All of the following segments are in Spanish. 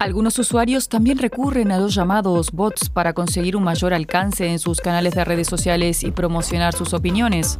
Algunos usuarios también recurren a los llamados bots para conseguir un mayor alcance en sus canales de redes sociales y promocionar sus opiniones.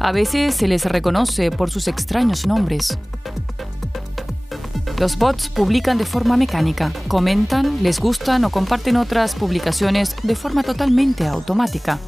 A veces se les reconoce por sus extraños nombres. Los bots publican de forma mecánica, comentan, les gustan o comparten otras publicaciones de forma totalmente automática.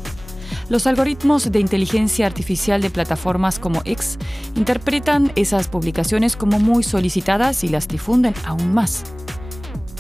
Los algoritmos de inteligencia artificial de plataformas como X interpretan esas publicaciones como muy solicitadas y las difunden aún más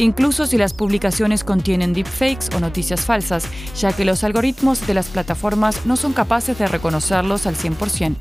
incluso si las publicaciones contienen deepfakes o noticias falsas, ya que los algoritmos de las plataformas no son capaces de reconocerlos al 100%.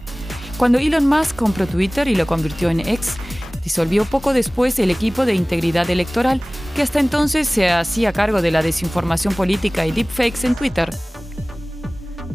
Cuando Elon Musk compró Twitter y lo convirtió en X, disolvió poco después el equipo de integridad electoral que hasta entonces se hacía cargo de la desinformación política y deepfakes en Twitter.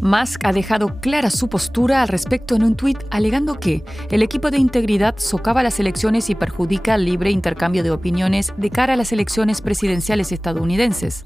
Musk ha dejado clara su postura al respecto en un tuit alegando que el equipo de integridad socava las elecciones y perjudica el libre intercambio de opiniones de cara a las elecciones presidenciales estadounidenses.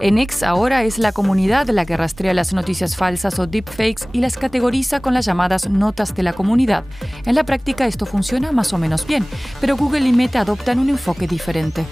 En X ahora es la comunidad la que rastrea las noticias falsas o deepfakes y las categoriza con las llamadas notas de la comunidad. En la práctica esto funciona más o menos bien, pero Google y Meta adoptan un enfoque diferente.